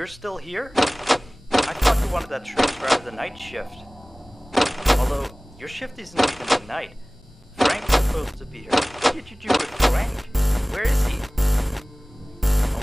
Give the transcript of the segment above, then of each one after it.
you're still here? I thought you wanted that transfer of the night shift. Although, your shift isn't even tonight. Frank's supposed to be here. What did you do with Frank? Where is he?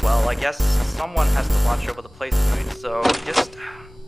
Well, I guess someone has to watch over the place tonight, so just,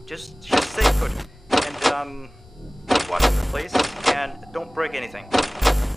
just, just stay put. And, um, keep watching the place, and don't break anything.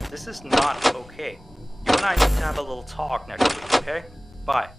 This is not okay. You and I need to have a little talk next week, okay? Bye.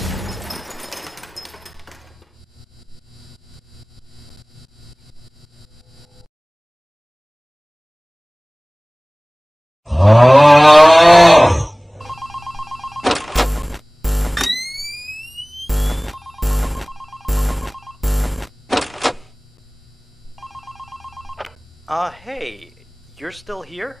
Uh, hey, you're still here?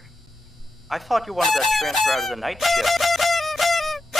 I thought you wanted that transfer out of the night shift.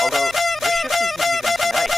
Although, your shift isn't even tonight.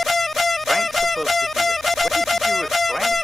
Frank's supposed to be here. What did you do with Frank?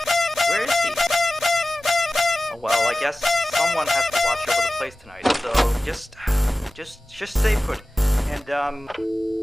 Where is he? Oh, well, I guess someone has to watch over the place tonight, so just, just, just stay put. And, um...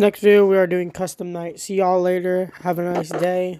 Next video, we are doing custom night. See y'all later. Have a nice day.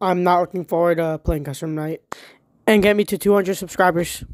I'm not looking forward to playing custom night. And get me to 200 subscribers.